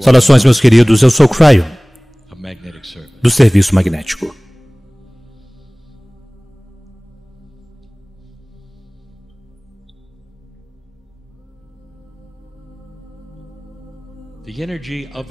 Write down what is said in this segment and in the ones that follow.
Saudações, meus queridos. Eu sou Cryon, do Serviço Magnético.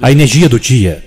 A energia do dia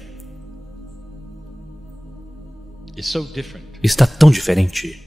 está tão diferente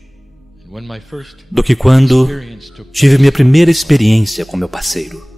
do que quando tive minha primeira experiência com meu parceiro.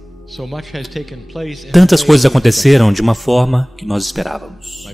Tantas coisas aconteceram de uma forma que nós esperávamos.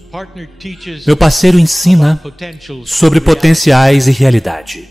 Meu parceiro ensina sobre potenciais e realidade.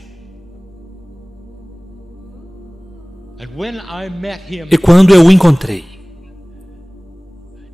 E quando eu o encontrei,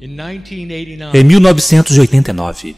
em 1989,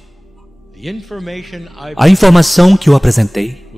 a informação que eu apresentei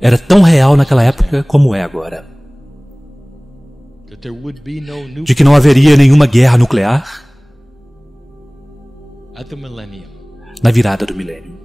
era tão real naquela época como é agora. De que não haveria nenhuma guerra nuclear na virada do milênio.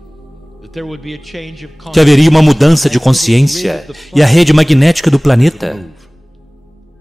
Que haveria uma mudança de consciência e a rede magnética do planeta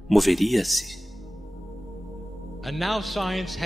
moveria-se.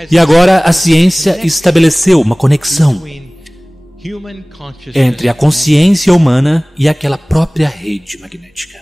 E agora a ciência estabeleceu uma conexão entre a consciência humana e aquela própria rede magnética.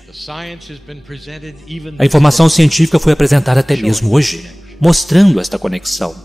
A informação científica foi apresentada até mesmo hoje, mostrando esta conexão.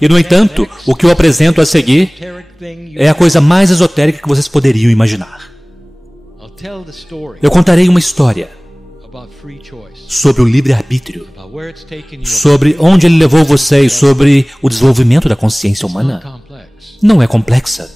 E, no entanto, o que eu apresento a seguir é a coisa mais esotérica que vocês poderiam imaginar. Eu contarei uma história sobre o livre-arbítrio, sobre onde ele levou vocês, sobre o desenvolvimento da consciência humana. Não é complexa,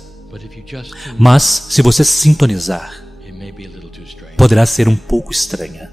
mas se você sintonizar, poderá ser um pouco estranha.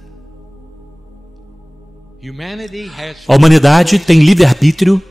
A humanidade tem livre-arbítrio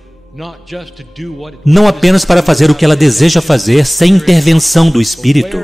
não apenas para fazer o que ela deseja fazer sem intervenção do espírito,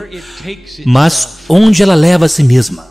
mas onde ela leva a si mesma.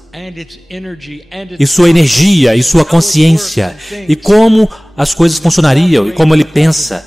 e sua energia e sua consciência e como as coisas funcionariam e como ele pensa,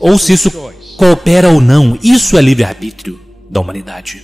ou se isso coopera ou não, isso é livre-arbítrio da humanidade.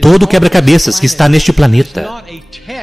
Todo quebra-cabeças que está neste planeta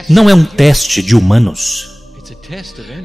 não é um teste de humanos,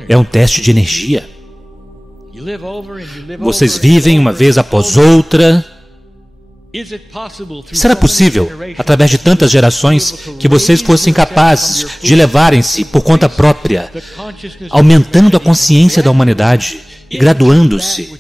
é um teste de energia. Vocês vivem uma vez após outra, Será possível, através de tantas gerações, que vocês fossem capazes de levarem-se por conta própria, aumentando a consciência da humanidade graduando-se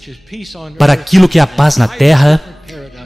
para aquilo que é a paz na Terra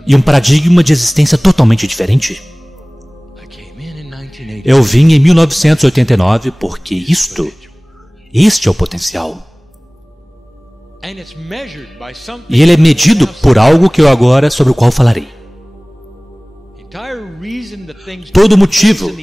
e um paradigma de existência totalmente diferente? Eu vim em 1989 porque isto, este é o potencial. E ele é medido por algo que eu agora sobre o qual falarei. Todo motivo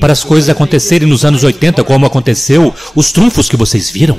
para as coisas acontecerem nos anos 80, como aconteceu, os trunfos que vocês viram,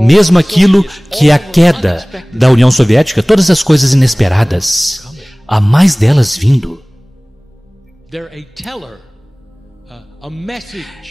mesmo aquilo que é a queda da União Soviética, todas as coisas inesperadas, há mais delas vindo.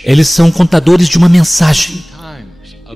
Eles são contadores de uma mensagem,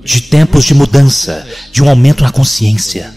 de tempos de mudança, de um aumento na consciência,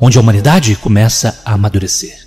onde a humanidade começa a amadurecer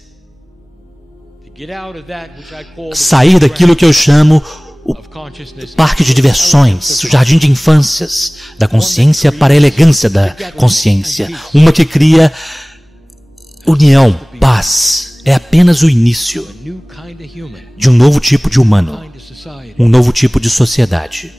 sair daquilo que eu chamo o parque de diversões, o jardim de infâncias da consciência para a elegância da consciência, uma que cria união, paz. É apenas o início de um novo tipo de humano, um novo tipo de sociedade.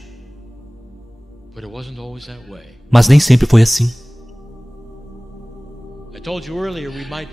Mas nem sempre foi assim.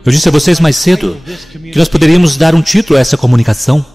Eu disse a vocês mais cedo que nós poderíamos dar um título a essa comunicação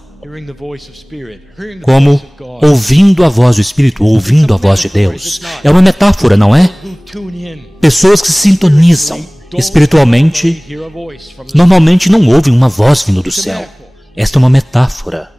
como ouvindo a voz do Espírito, ouvindo a voz de Deus. É uma metáfora, não é? Pessoas que se sintonizam espiritualmente normalmente não ouvem uma voz vindo do céu. Esta é uma metáfora.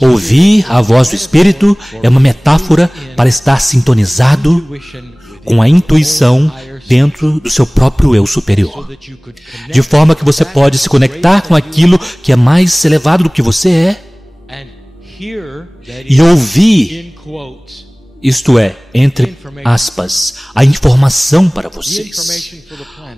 Ouvir a voz do Espírito é uma metáfora para estar sintonizado com a intuição dentro do seu próprio eu superior. De forma que você pode se conectar com aquilo que é mais elevado do que você é e ouvir, isto é, entre aspas, a informação para vocês,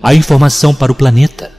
a informação para o planeta.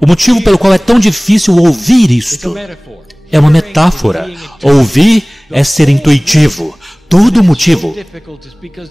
O motivo pelo qual é tão difícil ouvir isto é uma metáfora. Ouvir é ser intuitivo. Todo o motivo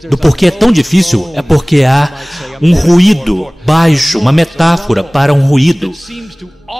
do porquê é tão difícil é porque há um ruído baixo, uma metáfora para um ruído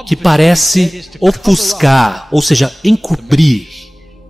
que parece ofuscar, ou seja, encobrir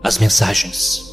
as mensagens.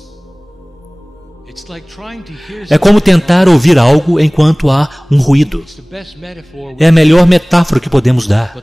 É como tentar ouvir algo enquanto há um ruído. É a melhor metáfora que podemos dar.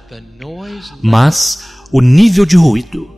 Mas o nível de ruído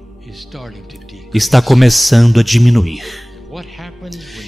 está começando a diminuir.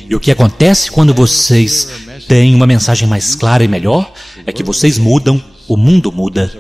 E o que acontece quando vocês têm uma mensagem mais clara e melhor é que vocês mudam, o mundo muda.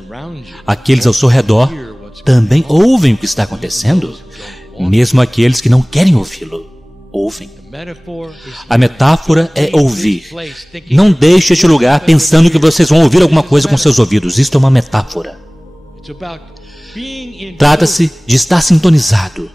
Aqueles ao seu redor também ouvem o que está acontecendo, mesmo aqueles que não querem ouvi-lo ouvem. A metáfora é ouvir. Não deixe este lugar pensando que vocês vão ouvir alguma coisa com seus ouvidos. Isto é uma metáfora. Trata-se de estar sintonizado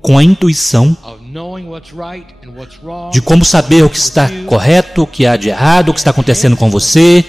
com a intuição de como saber o que está correto, o que há de errado, o que está acontecendo com você,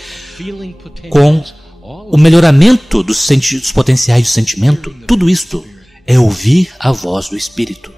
com o melhoramento dos, dos potenciais de sentimento. Tudo isto é ouvir a voz do Espírito.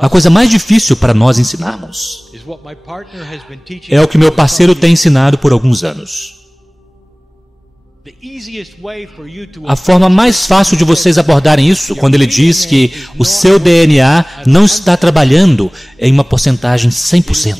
A coisa mais difícil para nós ensinarmos é o que meu parceiro tem ensinado por alguns anos. A forma mais fácil de vocês abordarem isso, quando ele diz que o seu DNA não está trabalhando em uma porcentagem 100%,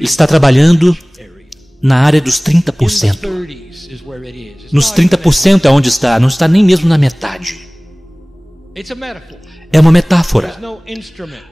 está trabalhando na área dos 30%. Nos 30% é onde está, não está nem mesmo na metade. É uma metáfora.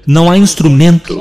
Não há instrumento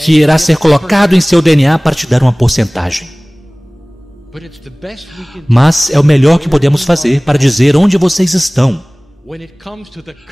que irá ser colocado em seu DNA para te dar uma porcentagem. Mas é o melhor que podemos fazer para dizer onde vocês estão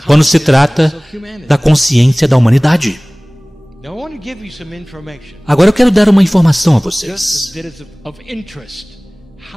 quando se trata da consciência da humanidade. Agora eu quero dar uma informação a vocês.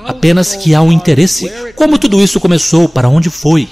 Apenas que há um interesse. Como tudo isso começou? Para onde foi?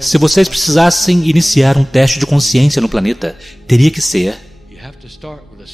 Se vocês precisassem iniciar um teste de consciência no planeta, teria que ser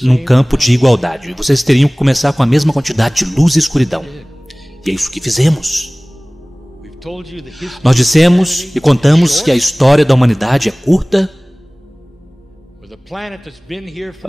num campo de igualdade. Vocês teriam que começar com a mesma quantidade de luz e escuridão. E é isso que fizemos. Nós dissemos e contamos que a história da humanidade é curta,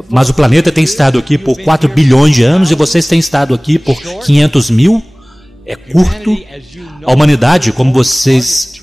mas o planeta tem estado aqui por 4 bilhões de anos e vocês têm estado aqui por 500 mil é curto. A humanidade, como vocês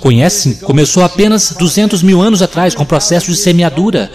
conhecem, começou apenas 200 mil anos atrás, com o processo de semeadura.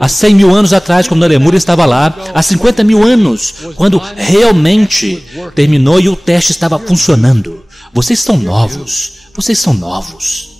Há 100 mil anos atrás, quando a Lemúria estava lá. Há 50 mil anos, quando realmente terminou e o teste estava funcionando. Vocês são novos. Vocês são novos.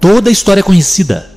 Toda a história conhecida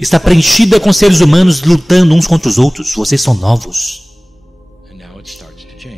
está preenchida com seres humanos lutando uns contra os outros. Vocês são novos.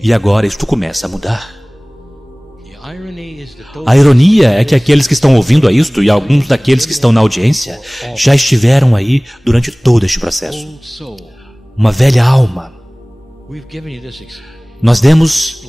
E agora isto começa a mudar. A ironia é que aqueles que estão ouvindo a isto e alguns daqueles que estão na audiência já estiveram aí durante todo este processo. Uma velha alma nós demos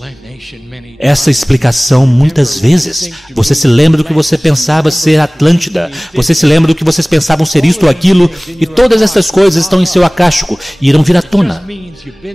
essa explicação muitas vezes. Você se lembra do que você pensava ser Atlântida. Você se lembra do que vocês pensavam ser isto ou aquilo. E todas essas coisas estão em seu acástico e irão vir à tona.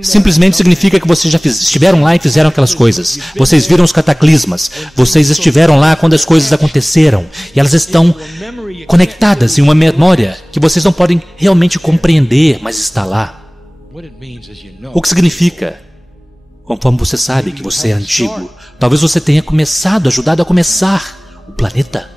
Simplesmente significa que vocês já estiveram lá e fizeram aquelas coisas. Vocês viram os cataclismas. Vocês estiveram lá quando as coisas aconteceram. E elas estão conectadas em uma memória que vocês não podem realmente compreender, mas está lá. O que significa? Conforme você sabe que você é antigo, talvez você tenha começado, ajudado a começar o planeta.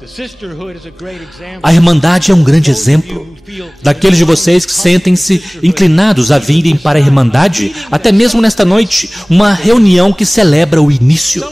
A Irmandade é um grande exemplo daqueles de vocês que sentem-se inclinados a virem para a Irmandade, até mesmo nesta noite, uma reunião que celebra o início,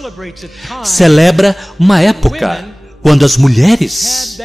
celebra uma época quando as mulheres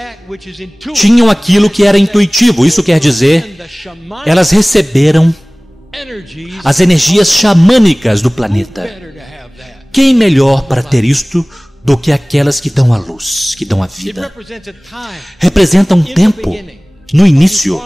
tinham aquilo que era intuitivo, isso quer dizer, elas receberam as energias xamânicas do planeta. Quem melhor para ter isto do que aquelas que dão a luz, que dão a vida? Representa um tempo, no início,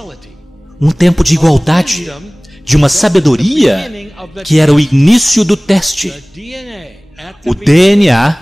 um tempo de igualdade, de uma sabedoria que era o início do teste. O DNA,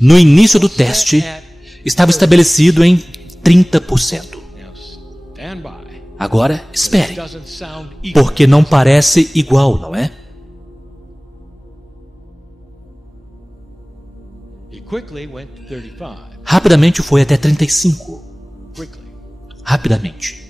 no início do teste, estava estabelecido em 30%. Agora, espere, porque não parece igual, não é? Rapidamente foi até 35. Rapidamente.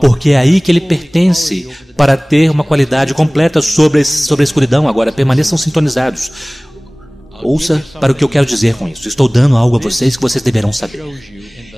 Porque é aí que ele pertence para ter uma qualidade completa sobre, sobre a escuridão. Agora, permaneçam sintonizados. Ouça para o que eu quero dizer com isso. Estou dando algo a vocês que vocês deverão saber.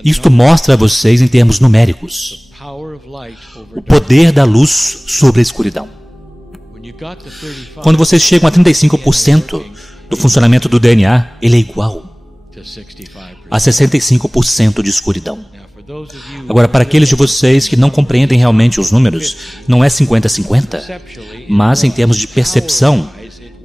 Isto mostra a vocês, em termos numéricos, o poder da luz sobre a escuridão. Quando vocês chegam a 35% do funcionamento do DNA, ele é igual a 65% de escuridão. Agora, para aqueles de vocês que não compreendem realmente os números, não é 50-50, mas em termos de percepção,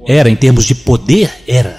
era, em termos de poder, era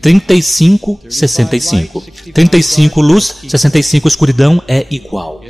35, 65. 35 luz, 65 escuridão é igual.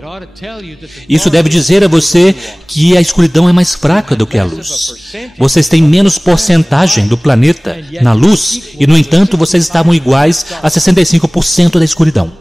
Isso deve dizer a você que a escuridão é mais fraca do que a luz. Vocês têm menos porcentagem do planeta na luz e, no entanto, vocês estavam iguais a 65% da escuridão.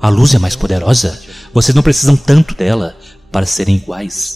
A luz é mais poderosa. Vocês não precisam tanto dela para serem iguais.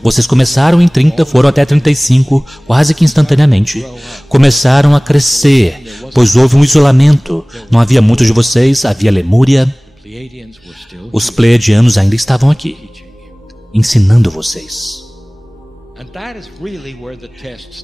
Vocês começaram em 30, foram até 35, quase que instantaneamente. Começaram a crescer, pois houve um isolamento. Não havia muitos de vocês, havia Lemúria. Os Pleiadianos ainda estavam aqui, ensinando vocês.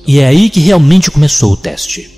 E é aí que realmente começou o teste.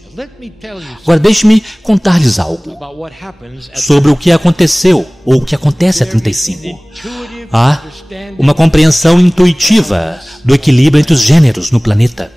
Agora deixe-me contar-lhes algo sobre o que aconteceu ou o que acontece a 35. Há uma compreensão intuitiva do equilíbrio entre os gêneros no planeta.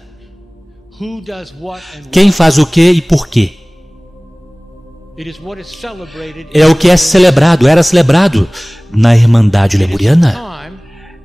Quem faz o que e por quê? É o que é celebrado, era celebrado na Irmandade Lemuriana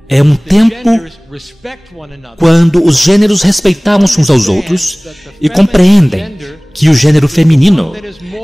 é um tempo quando os gêneros respeitavam uns aos outros e compreendem que o gênero feminino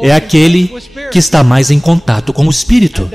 é aquele que está mais em contato com o espírito.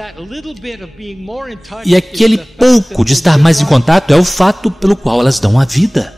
E aquele pouco de estar mais em contato é o fato pelo qual elas dão a vida.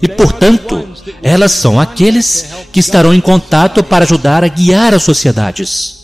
E, portanto, elas são aqueles que estarão em contato para ajudar a guiar as sociedades.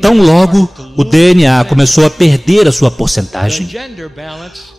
Tão logo o DNA começou a perder a sua porcentagem,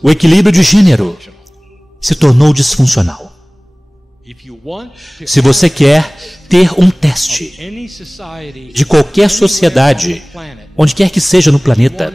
o equilíbrio de gênero se tornou disfuncional. Se você quer ter um teste de qualquer sociedade, onde quer que seja no planeta,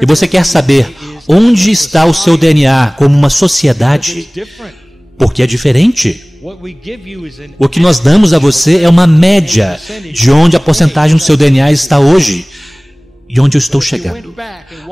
e você quer saber onde está o seu DNA como uma sociedade, porque é diferente. O que nós damos a você é uma média de onde a porcentagem do seu DNA está hoje e onde eu estou chegando.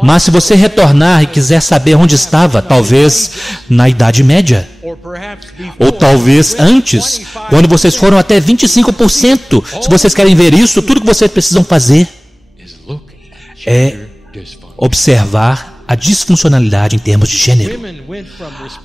Mas se você retornar e quiser saber onde estava, talvez na Idade Média, ou talvez antes, quando vocês foram até 25%, se vocês querem ver isso, tudo que vocês precisam fazer é observar a disfuncionalidade em termos de gênero.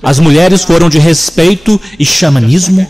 As mulheres foram de respeito e xamanismo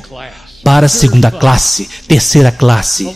para a segunda classe, terceira classe,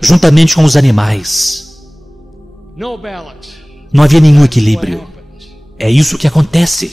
juntamente com os animais. Não havia nenhum equilíbrio. É isso que acontece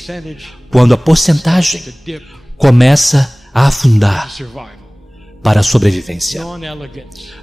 quando a porcentagem começa a afundar para a sobrevivência.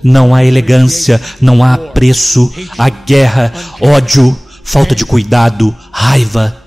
Não há elegância, não há apreço, há guerra, ódio, falta de cuidado, raiva.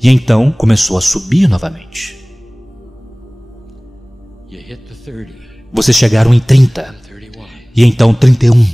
E então começou a subir novamente. Vocês chegaram em 30. E então 31.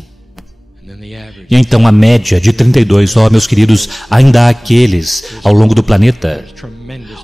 E então a média de 32. Ó, oh, meus queridos, ainda há aqueles ao longo do planeta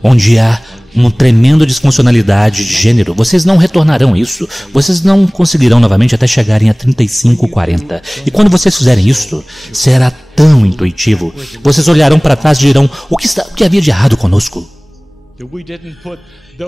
onde há uma tremenda disfuncionalidade de gênero. Vocês não retornarão isso. Vocês não conseguirão novamente até chegarem a 35, 40. E quando vocês fizerem isso, será tão intuitivo. Vocês olharão para trás e dirão: o que, está, o que havia de errado conosco?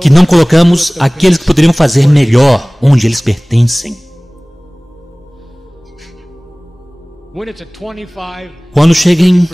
Que não colocamos aqueles que poderiam fazer melhor onde eles pertencem. Quando chega em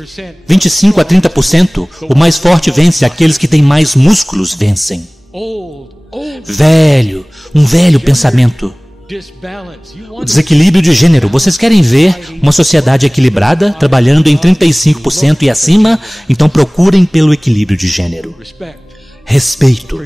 25 a 30%, o mais forte vence, aqueles que têm mais músculos vencem. Velho, um velho pensamento. O desequilíbrio de gênero. Vocês querem ver uma sociedade equilibrada, trabalhando em 35% e acima? Então procurem pelo equilíbrio de gênero. respeito,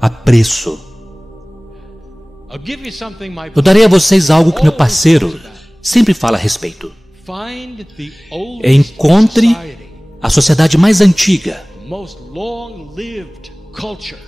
apreço. Eu darei a vocês algo que meu parceiro sempre fala a respeito. Encontre a sociedade mais antiga,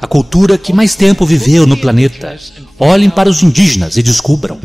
a cultura que mais tempo viveu no planeta. Olhem para os indígenas e descubram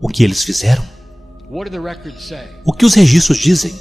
o que eles fizeram. O que os registros dizem?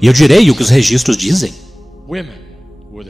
E eu direi o que os registros dizem.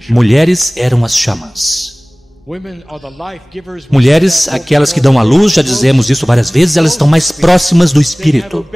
Mulheres eram as chamas. Mulheres, aquelas que dão à luz, já dizemos isso várias vezes, elas estão mais próximas do espírito.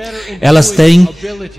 Elas têm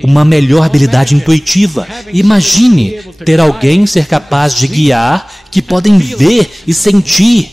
uma melhor habilidade intuitiva. Imagine ter alguém ser capaz de guiar, que podem ver e sentir.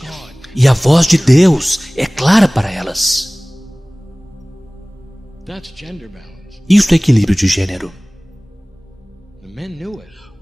E a voz de Deus é clara para elas. Isso é equilíbrio de gênero.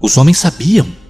Os homens sabiam.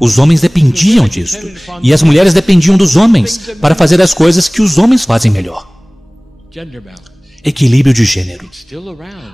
Os homens dependiam disso. E as mulheres dependiam dos homens para fazer as coisas que os homens fazem melhor. Equilíbrio de gênero.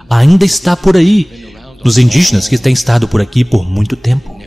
Ainda está por aí, nos indígenas que têm estado por aqui por muito tempo.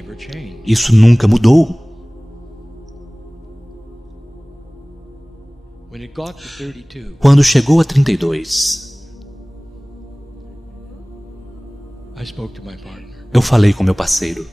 Isso nunca mudou. Quando chegou a 32, eu falei com meu parceiro,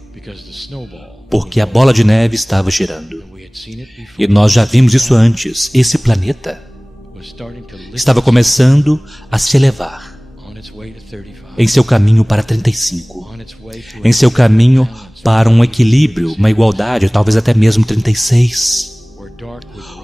porque a bola de neve estava girando. E nós já vimos isso antes. Esse planeta estava começando a se elevar em seu caminho para 35, em seu caminho para um equilíbrio, uma igualdade, talvez até mesmo 36,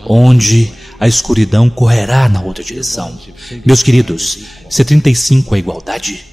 onde a escuridão correrá na outra direção. Meus queridos, se 35 é igualdade,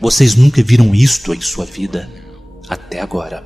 vocês nunca viram isto em sua vida até agora.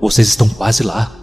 Vocês estão quase lá.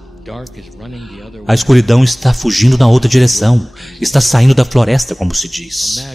A escuridão está fugindo na outra direção, está saindo da floresta, como se diz.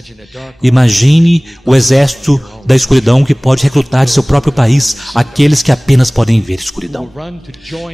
Imagine o exército da escuridão que pode recrutar de seu próprio país aqueles que apenas podem ver escuridão,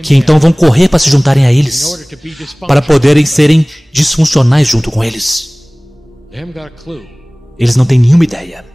que então vão correr para se juntarem a eles, para poderem serem disfuncionais junto com eles. Eles não têm nenhuma ideia.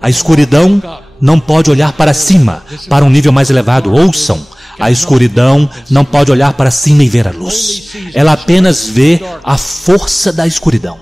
A escuridão não pode olhar para cima, para um nível mais elevado. Ouçam, a escuridão não pode olhar para cima e ver a luz. Ela apenas vê a força da escuridão.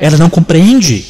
Ela não compreende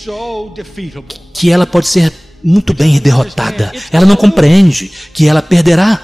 que ela pode ser muito bem derrotada. Ela não compreende que ela perderá.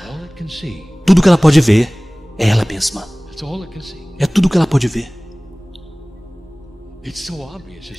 Tudo que ela pode ver é ela mesma. É tudo que ela pode ver.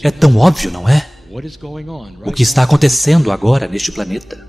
É tão óbvio, não é? O que está acontecendo agora neste planeta.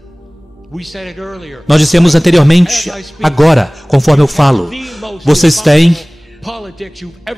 Nós dissemos anteriormente, agora, conforme eu falo, vocês têm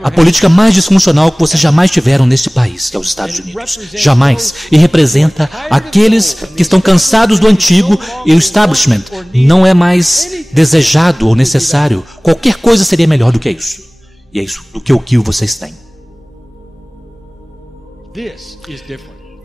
a política mais disfuncional que vocês jamais tiveram neste país, que é os Estados Unidos. Jamais. E representa aqueles que estão cansados do antigo e o establishment não é mais desejado ou necessário. Qualquer coisa seria melhor do que isso. E é isso do que o que vocês têm.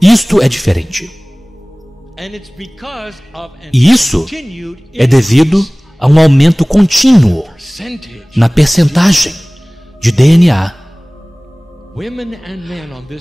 Isto é diferente. E isso é devido a um aumento contínuo na percentagem de DNA.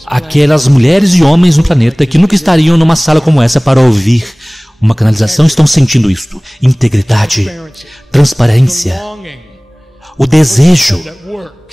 Aquelas mulheres e homens no planeta que nunca estariam numa sala como essa para ouvir uma canalização. Estão sentindo isto: integridade, transparência, o desejo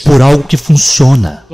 por algo que funciona.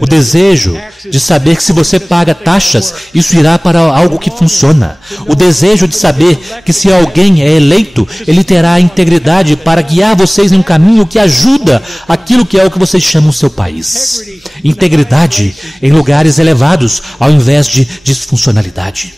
O desejo de saber que se você paga taxas, isso irá para algo que funciona. O desejo de saber que se alguém é eleito, ele terá a integridade para guiar vocês em um caminho que ajuda aquilo que é o que vocês chamam seu país. Integridade em lugares elevados ao invés de disfuncionalidade.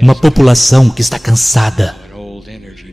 Uma população que está cansada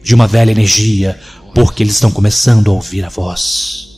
de uma velha energia, porque eles estão começando a ouvir a voz.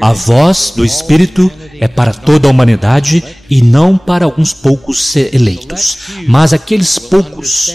A voz do Espírito é para toda a humanidade e não para alguns poucos eleitos. Mas aqueles poucos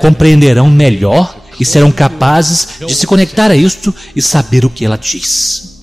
compreenderão melhor e serão capazes de se conectar a isto e saber o que ela diz.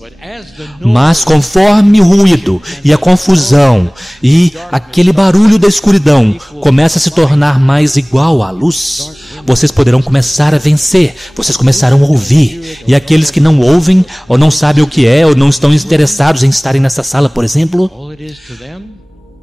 Mas conforme o ruído e a confusão e aquele barulho da escuridão começa a se tornar mais igual à luz, vocês poderão começar a vencer, vocês começarão a ouvir. E aqueles que não ouvem, ou não sabem o que é, ou não estão interessados em estarem nessa sala, por exemplo,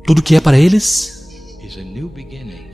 tudo que é para eles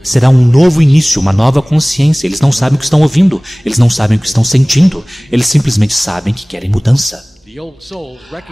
Será um novo início, uma nova consciência. Eles não sabem o que estão ouvindo, eles não sabem o que estão sentindo, eles simplesmente sabem que querem mudança.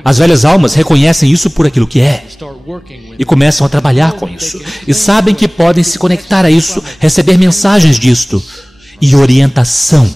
As velhas almas reconhecem isso por aquilo que é e começam a trabalhar com isso. E sabem que podem se conectar a isso, receber mensagens disto e orientação.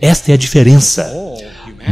Esta é a diferença.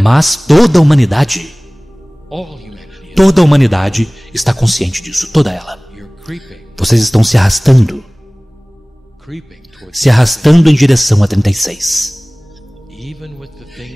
Mas toda a humanidade, toda a humanidade está consciente disso, toda ela. Vocês estão se arrastando, se arrastando em direção a 36.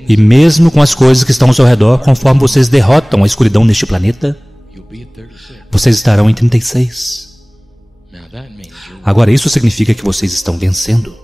E mesmo com as coisas que estão ao seu redor, conforme vocês derrotam a escuridão neste planeta, vocês estarão em 36. Agora, isso significa que vocês estão vencendo.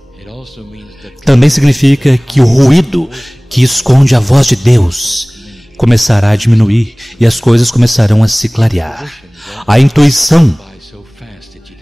Também significa que o ruído que esconde a voz de Deus começará a diminuir e as coisas começarão a se clarear. A intuição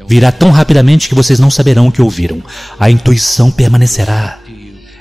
virá tão rapidamente que vocês não saberão o que ouviram. A intuição permanecerá.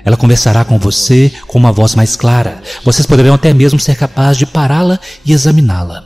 Ela conversará com você com uma voz mais clara. Vocês poderão até mesmo ser capazes de pará-la e examiná-la.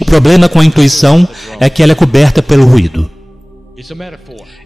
O problema com a intuição é que ela é coberta pelo ruído.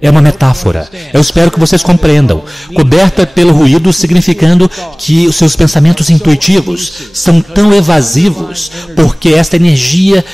É uma metáfora. Eu espero que vocês compreendam. Coberta pelo ruído, significando que os seus pensamentos intuitivos são tão evasivos, porque esta energia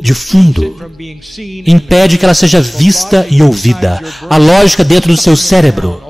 de fundo impede que ela seja vista e ouvida. A lógica dentro do seu cérebro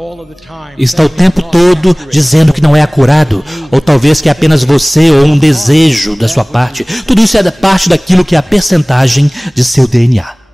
está o tempo todo dizendo que não é acurado, ou talvez que é apenas você ou um desejo da sua parte. Tudo isso é parte daquilo que é a percentagem de seu DNA.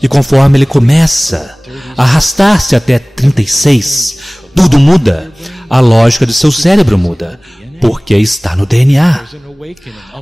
E conforme ele começa a arrastar-se até 36, tudo muda. A lógica de seu cérebro muda, porque está no DNA.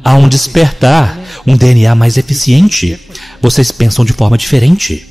Há um despertar, um DNA mais eficiente. Vocês pensam de forma diferente.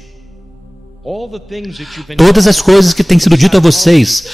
Todas as coisas que têm sido dito a vocês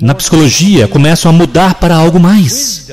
na psicologia começam a mudar para algo mais.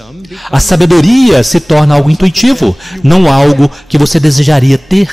A sabedoria se torna algo intuitivo, não algo que você desejaria ter.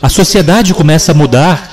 A sociedade começa a mudar.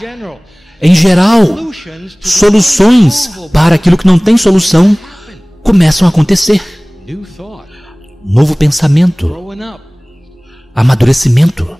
Em geral, soluções para aquilo que não tem solução começam a acontecer. Novo pensamento, amadurecimento,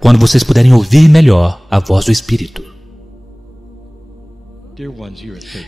quando vocês puderem ouvir melhor a voz do Espírito.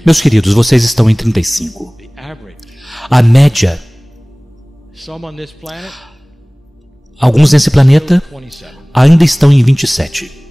Meus queridos, vocês estão em 35. A média. Alguns nesse planeta ainda estão em 27.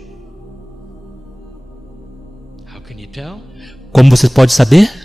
Como você pode saber?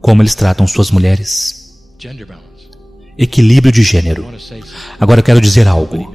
Como eles tratam suas mulheres. Equilíbrio de gênero. Agora eu quero dizer algo,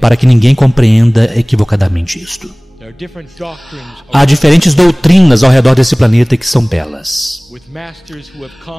para que ninguém compreenda equivocadamente isto. Há diferentes doutrinas ao redor desse planeta que são belas.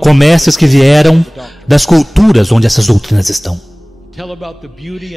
Com mestres que vieram das culturas onde essas doutrinas estão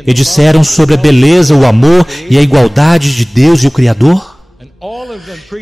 e disseram sobre a beleza, o amor e a igualdade de Deus e o Criador.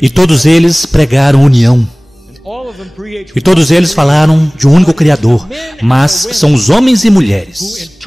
E todos eles pregaram união. E todos eles falaram de um único Criador, mas são os homens e mulheres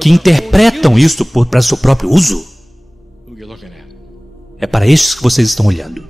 que interpretam isso para seu próprio uso. É para estes que vocês estão olhando.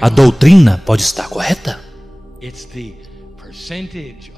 A doutrina pode estar correta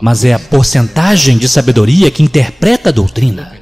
mas é a porcentagem de sabedoria que interpreta a doutrina.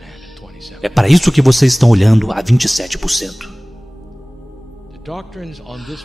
É para isso que vocês estão olhando a 27%.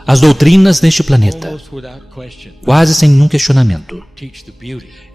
As doutrinas neste planeta, quase sem nenhum questionamento,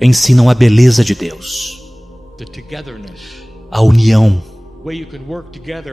ensinam a beleza de Deus, a união,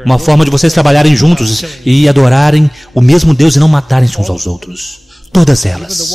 uma forma de vocês trabalharem juntos e adorarem o mesmo Deus e não matarem-se uns aos outros. Todas elas.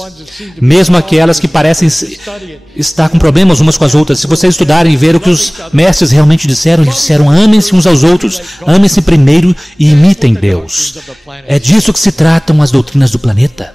Mesmo aquelas que parecem estar com problemas umas com as outras. Se vocês estudarem e ver o que os mestres realmente disseram, eles disseram: amem-se uns aos outros, amem-se primeiro e imitem Deus. É disso que se tratam as doutrinas do planeta.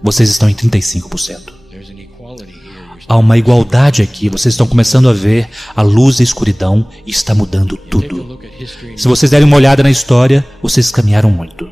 Vocês estão em 35%. Há uma igualdade aqui. Vocês estão começando a ver a luz e a escuridão e está mudando tudo. Se vocês derem uma olhada na história, vocês caminharam muito.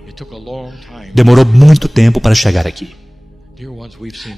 Demorou muito tempo para chegar aqui.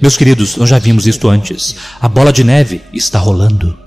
Meus queridos, nós já vimos isto antes. A bola de neve está rolando.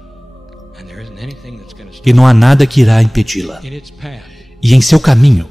E não há nada que irá impedi-la. E em seu caminho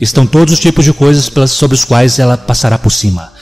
estão todos os tipos de coisas sobre os quais ela passará por cima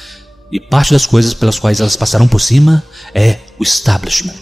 E parte das coisas pelas quais elas passaram por cima é o establishment.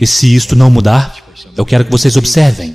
E se isto não mudar, eu quero que vocês observem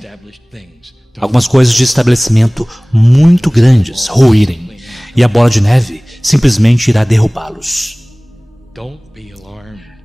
algumas coisas de estabelecimento muito grandes ruírem, e a bola de neve simplesmente irá derrubá-los.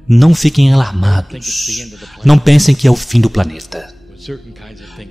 Não fiquem alarmados. Não pensem que é o fim do planeta.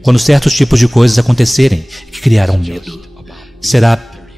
Quando certos tipos de coisas acontecerem que criarão medo, será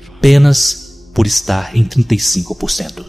apenas por estar em 35%.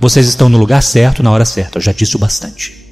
Vocês estão no lugar certo na hora certa, eu já disse o bastante.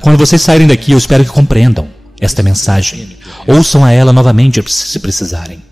Quando vocês saírem daqui, eu espero que compreendam esta mensagem. Ouçam a ela novamente se precisarem.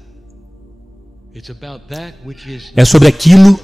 É sobre aquilo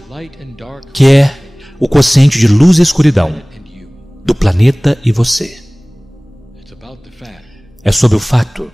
que é o quociente de luz e escuridão do planeta e você. É sobre o fato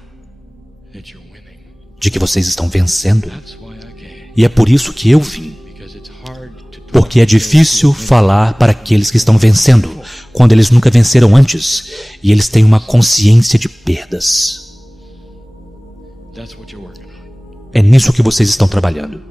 de que vocês estão vencendo. E é por isso que eu vim. Porque é difícil falar para aqueles que estão vencendo, quando eles nunca venceram antes e eles têm uma consciência de perdas. É nisso que vocês estão trabalhando.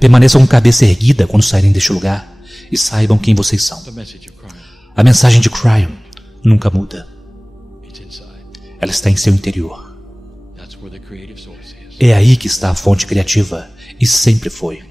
Permaneçam com cabeça erguida quando saírem deste lugar e saibam quem vocês são. A mensagem de Cryon nunca muda. Ela está em seu interior. É aí que está a fonte criativa e sempre foi.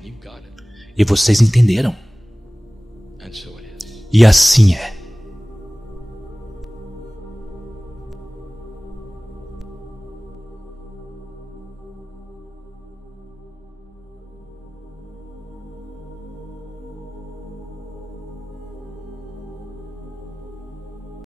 E vocês entenderam. E assim é.